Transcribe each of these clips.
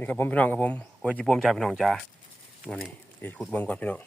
นี่ครับผมพี่น้องครับผมหัวจีบวมจ่าพี่น้องจ้าวันนี้เดี๋ยวขุดเบิ้งก่อนพี่น้อง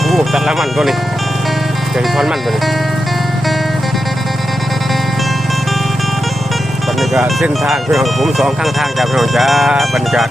โอ้ตัดละมันตัวนี้เจอทอนมันตัวนี้ ก็เส้นทางพี่น้องผมสองข้างทางจากพี่น้องจ้าบรรยากาศ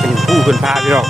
เป็นผู้ขึ้นพาพี่น้อง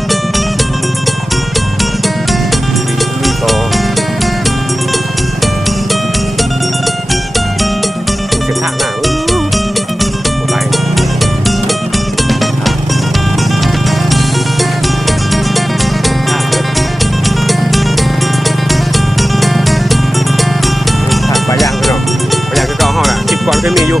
ก่อนก็มีอยู่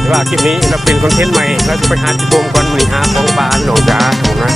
แต่ว่าคลิปนี้เราเป็นคอนเทนต์ใหม่เราจะไปหาจิบโบมก่อนมีหาของปลาพี่น้องจ้าผมนะ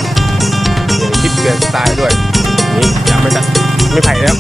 อย่างคลิปเปลี่ยนสไตล์ด้วยนี่อยาไม่ตัดไม่ไผ่แล้ว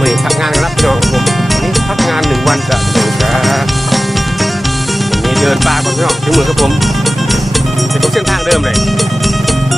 มือพักงานรับพี่น้องผมนี้พักงานหนึ่งวันจะถึงจ้าวันนี้เดินป่าก่อนพี่น้องถึงมือครับผมเป็นทุกเส้นทางเดิมเลย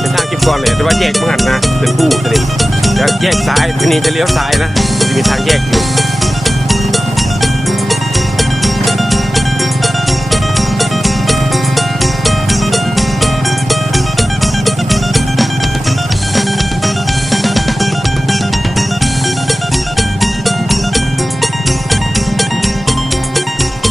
เส้นทางคลิปก่อนเลยแต่ว่าแยกมั่งนะเป็นผู้สนิทแล้วแยกซ้ายทีนี้จะเลี้ยวซ้ายนะจะมีทางแยกอยู่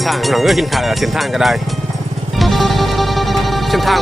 นทางหลังก็กินขาดเส้นทางก็ได้ เส้นทาง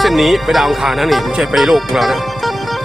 เส้นนี้ไปดาวองคารนะนี่ไม่ใช่ไปโลกของเรานะ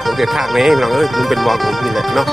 ผมเดินทางนี้พี่น้องเอ้ยมันเป็นวอลผมนี่แหละเนาะ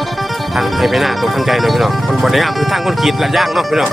ทางไปไปหน้าตรงทางใจหน่อยพี่น้องคนบนนี้คือทางคนกีดละย่างเนาะพี่น้อง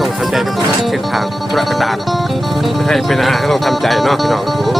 ต้องทำใจกับเส้นทางธุรกันดารไม่ใช่ไปหน้าก็ต้องทำใจเนาะพี่น้องโอ้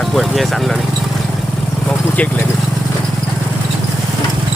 ปลากล้วยพี่สันแล้วนี่มองผู้เจ๊กเลยนี่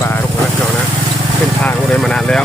ปลาลงนะเจ้านะเส้นทางอะไรมานานแล้ว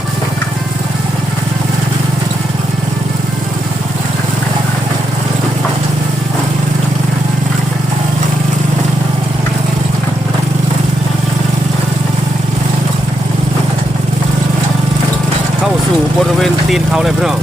เข้าสู่บริเวณตีนเขาเลยพี่น้อง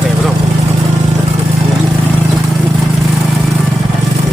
เตะพี่น้อง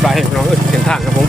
ไปให้น้องเอ้ยเส้นทางครับผม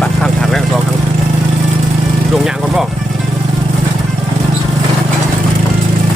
ตัดข้างทางแล้วสองข้างดวงยางก่อนบ่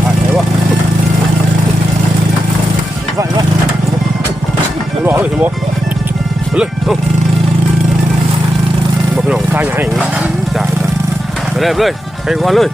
ไปไหนวะไปวะรอเลยสิโมไปเลยบอกพี่น้องท่าใหญ่อย่างนี้จ้าจ้าไปเลยไปเลยไปก่อนเลย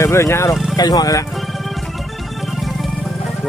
เลยไปเลยยาหรอกใกล้หอดแล้วนะ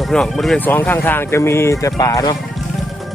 พี่น้องบริเวณสองข้างทางจะมีแต่ป่าเนาะ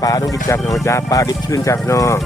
ป่าต้องดิบจับพี่น้องจ้าป่าดิบชื้นจับน้อง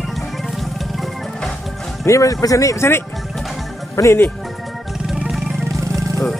นี่ไปไปเนนี้ไปเนนี้ไปนี่นี่เออ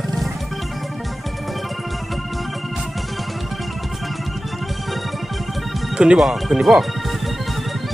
ขึ้นดีบ่ขึ้นดีบ่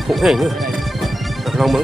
ผมเห็นเลยลองมึง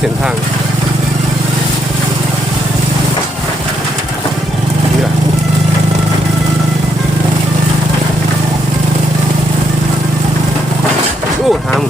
เส้นทางนี่ล่ะโอ้ทาง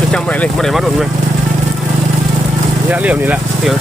จะจำไว้เลยไม่ได้มาโดนไหมยะเรียวนี่แหละเดี๋ยว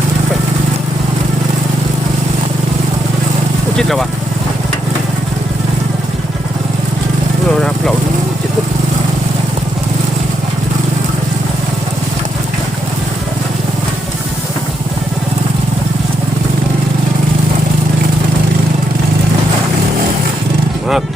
คิดแล้ววะ เรานะครับเราจิตมาถ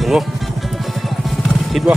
ึงเนาะคิดว่า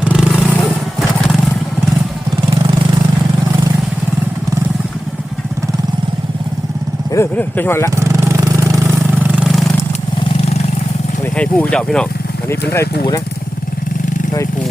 ไปเลยไปเลยจะชวนละอันนี้ให้ปูเจ้าพี่น้อง อันนี้เป็นไร่ปูนะ ไร่ปู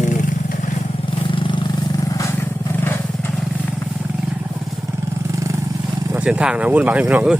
เราเส้นทางนะวุ่นบางให้พี่น้องเอ้ย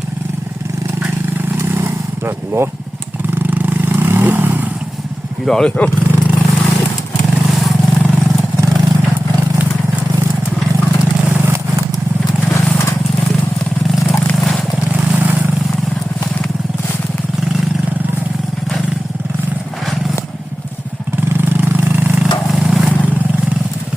นั่นหมอพี่ดอกเลย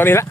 เอ้าอืมเจ้านี้ละ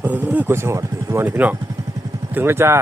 เออกูสิหอดวันนี้พี่น้องถึงแล้วจ้า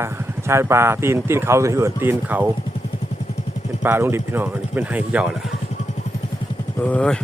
ชายป่าตีนตีนเขาตัวที่เอิดตีนเขา เป็นป่าลงดิบพี่น้องอันนี้เป็นไฮเจ้าแหละเอ้ย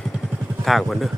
ทางคนเด้อ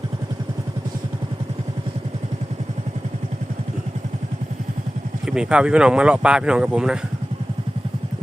คลิปนี้พาพี่พี่น้องมาเลาะป่าพี่น้องกับผมนะ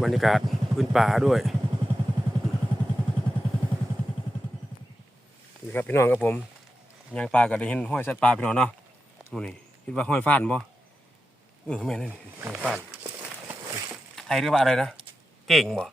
บรรยากาศพื้นป่าด้วย ครับพี่น้องกับผมยางปลาก็ได้เห็นห้อยสัตว์ปลาพี่น้องเนาะนู่นนี่คิดว่าห้อยฟ้านบ่เออแม่นี่ห้อยฟ้านไทยเรียกว่าอะไรนะเก่งบ่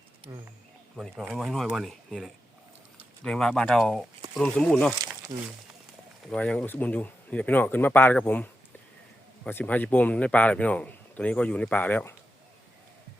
วันนี้พี่น้องให้มาให้ห้อยบ่นี่นี่แหละแสดงว่าบ้านเราอุดมสมบูรณ์เนาะแต่ว่ายังอุดมสมบูรณ์อยู่นี่พี่น้องขึ้นมาปลาครับผมว่าสิบห้าจิโปมในปลาเลยพี่น้องตัวนี้ก็อยู่ในป่าแล้ว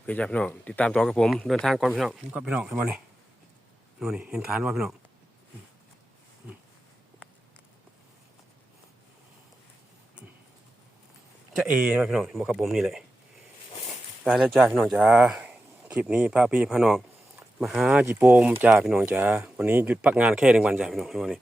เพื่อจะพี่น้องติดตามต่อกับผมเดินทางก่อนพี่น้องนี่ก็พี่น้องให้มานี่นู่นนี่เห็นขานว่าพี่น้อง จะเอมาพี่น้องบอกกับผมนี่เลยได้แล้วจ้าพี่น้องจ้าคลิปนี้พาพี่พาน้องมาหาจีโปมจ้าพี่น้องจ้าวันนี้หยุดพักงานแค่หนึ่งวันจ้าพี่น้องวันนี้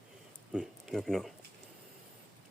อืมนี่พี่น้อง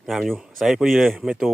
งามอยู่ใสพอดีเลย ไม่โต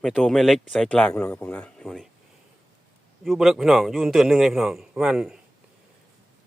ไม่โตไม่เล็กใสกลางพี่น้องกับผมนะวันนี้อยู่บริกพี่น้องอยู่เตือนหนึ่งเลยพี่น้องประมาณ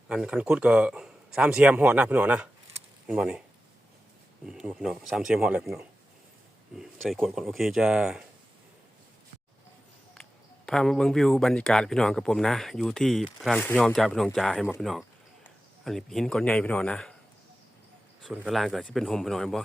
อันคันคุดก็สามเสียมหอดนะพี่น้องนะเห็นบ่นี่อืมพี่น้องสามเสียมหอดเลยพี่น้องใส่กดก่อนโอเคจ้า พามาเบิ่งวิวบรรยากาศพี่น้องกับผมนะ อยู่ที่พรานพยอมจ่าพี่น้องจ่าให้หมดพี่น้อง อันนี้หินก้อนใหญ่พี่น้องนะ ส่วนกลางเก็สิเป็นหมพี่น้องบ่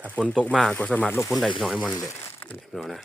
ถ้าฝนตกมากก็สามารถลบฝนได้พี่น้องให้มันเลยพี่น้องนะ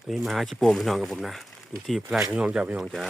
ตอนนี้มาหาชิโปมพี่น้องกับผมนะ อยู่ที่พรานพยอมจ่าพี่น้องจ่า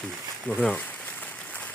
อืมดูพี่น้อง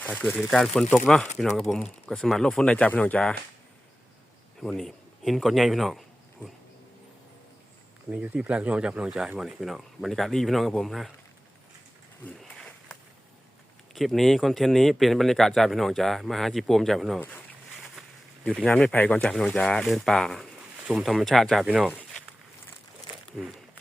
ถ้าเกิดเหตุการณ์ฝนตกเนาะพี่น้องกับผมก็สามารถลบฝนได้จ่าพี่น้องจ่าวันนี้หินก้อนใหญ่พี่น้อง นนี้อยู่ที่แปลงพี่น้องจากพี่น้องจ่ายมานี่พี่น้องบรรยากาศดีพี่น้องกับผมนะคลิปนี้คอนเทนต์นี้เปลี่ยนบรรยากาศจากพี่น้องจ้ามาหาจีโปมจากพี่น้องอยู่ที่งานไม่ไผ่ก่อนจากพี่น้องจ้าเดินป่าชมธรรมชาติจากพี่น้อง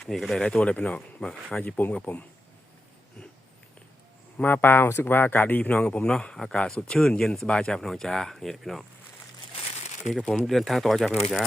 นี่ก็ได้หลายตัวเลยพี่น้องมาหาจีโปมกับผม มาป่ารู้สึกว่าอากาศดีพี่น้องกับผมเนาะอากาศสดชื่นเย็นสบายจากพี่น้องจ้านี่พี่น้องโอเคกับผมเดินทางต่อจากพี่น้องจ้า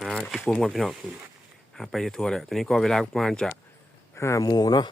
หาจีโปมก่อนพี่น้อง ไปทัวร์แล้วตอนนี้ก็เวลาประมาณจะห้าโมงเนาะ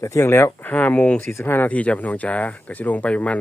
จะเที่ยงแล้วห้าโมงสี่สิบห้านาทีจะพนองจ้าก็จะลงไปประมาณ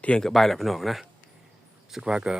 เที่ยงเกือบบ่ายแหละพนองนะสึกว่าก็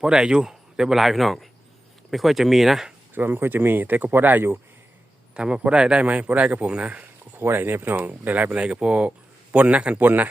พอได้อยู่แต่บลายพนอง ไม่ค่อยจะมีนะส่วนไม่ค่อยจะมี แต่ก็พอได้อยู่ถามว่าพอได้ได้ไหมพอได้กับผมนะก็พอได้เนี่ยพนองได้หลายปานใดกับพอปนนะคันปนนะ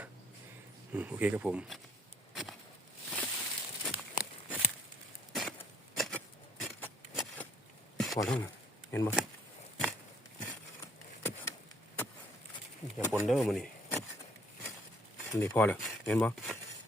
โอเคครับผมพอแล้วนะ เห็นบ่อย่าปนเด้อมันนี่มันนี่พอแล้วเห็นบ่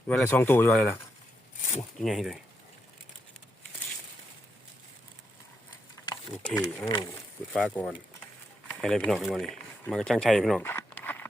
เวลาสองตัวอยู่อะไรล่ะโอ้ยใหญ่เลยโอเคอ้าวปิดฟ้าก่อนให้อะไรพี่น้องก่อนนี่มากระช่างชัยพี่น้อง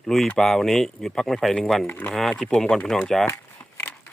ลุยปลาวันนี้หยุดพักไม่ไผ่หนึ่งวันมาหาจิปวมก่อนพี่น้องจ้า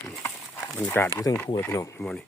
อืมบรรยากาศไม่ต้องพูดเลยพี่น้องวันนี้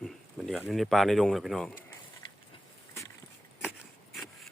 อืมบรรยากาศในป่าในดงเลยพี่น้อง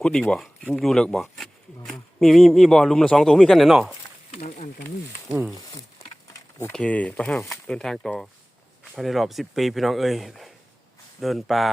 คุดอีกบ่อยู่เลิกบ่บอกว่ามีมีมีบ่ลุมละสองตัวมีกันแน่นอนบางอันก็มีอืมโอเคไปห้าวเดินทางต่อภายในรอบสิบปีพี่น้องเอ้ยเดินป่า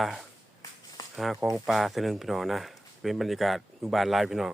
หาของป่าเสนึงพี่น้องนะเป็นบรรยากาศอยู่บ้านหลายพี่น้อง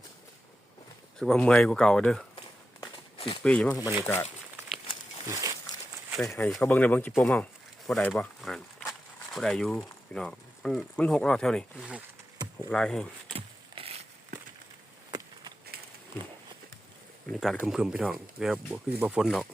รู้สึกว่าเมื่อยกว่าเก่าเด้อสิบปีอยู่มั้งบรรยากาศอืมไปให้เขาเบิ่งในเบิ่งจิปโปมเฮาพอได้บ่อ่านพอได้อยู่พี่น้องมันมันหกรอบแถวนี้หกหกลายแห้งอืม บรรยากาศคึมๆพี่น้องเดี๋ยวบ่คือสิบ่ฝนดอก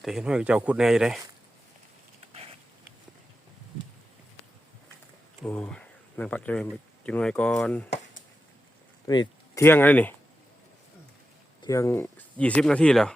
แต่เห็นว่าเจ้าคุดแน่ยู่เด้โอ้นั่งพักจะไปกินหน่อยก่อนตอนนี้เที่ยงอะไรนี่ เที่ยงยี่สิบนาทีแล้ว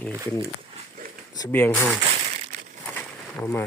นี่เป็นเสบียงห้องเอามา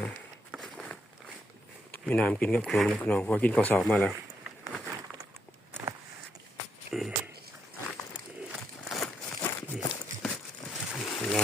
มีน้ำกินกับขนมเลยพี่น้องเพราะว่ากินข้าวสามาแล้ว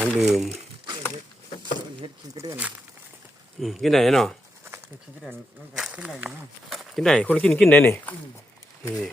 น้ำดื่มมันเฮ็ดขี้กระเดือนอืมกินไหนเนาะเฮ็ดขี้กระเดือนมันก็ขึ้นไหลอยู่นะกินไหนคนกินกินไหนนี่อืมนี่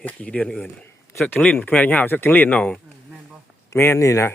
เฮ็ดกี่เดือนอื่นสักถึงลิ้นแม่ยาวสักถึงลิ้นเนาะเออแม่นบ่แม่นนี่นะ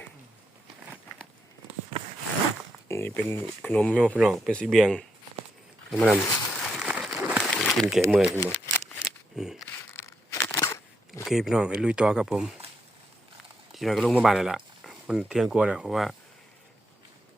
นี่เป็นขนมแม่พี่น้องเป็นสีเบียงเอามานำกินแก่เมื่อยเห็นบ่อืมโอเคพี่น้องให้ลุยต่อกับผมที่มาก็ลงมาบ้านเลยล่ะ มันเที่ยงกลัวาแล้วเพราะว่า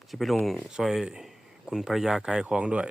จะไปลงซอยคุณภรรยาขายของด้วย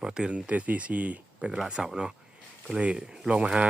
พอตื่นเตซีซีไปตลาดเสาเนาะก็เลยลองมาหา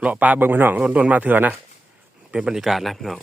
เลาะปลาเบิ่งพี่น้องต้นต้นมาเถื่อนะเป็นบรรยากาศนะพี่น้อง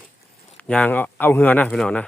ยางเอาเอาเหือนะพี่น้องนะ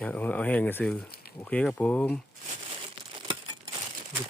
ยางเอาเอาแห้งซื้อโอเคครับผม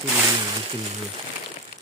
กินมันเหนือกินเลย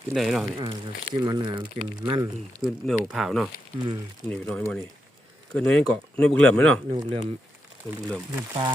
กินได้เนาะนี่เออก็กินมันเหนือกินมันอืมคือเนื้อเผาเนาะอืมนี่พี่น้องไอ้บ่นี่ คือเนื้อยังเกาะเนื้อบุกเหลื่อมไหมเนาะนูเรือมเนื้อบุกเหลื่อมเรือปลา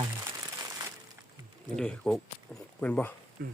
นี่เด้โกกเป็นบ่อืม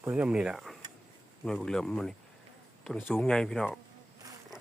เพิ่นยำนี่แหละเนื้อบุกเหลื่อมมันนี่ต้นสูงใหญ่พี่น้อง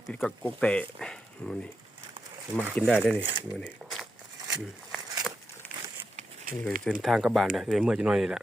ติดกับกกเตะมันนี่สามารถกินได้ได้อนี่มันนี่อืมนี่ก็เส้นทางกลับบ้านเด้อเดี๋ยวเมื่อจะน้อยนี่แหละ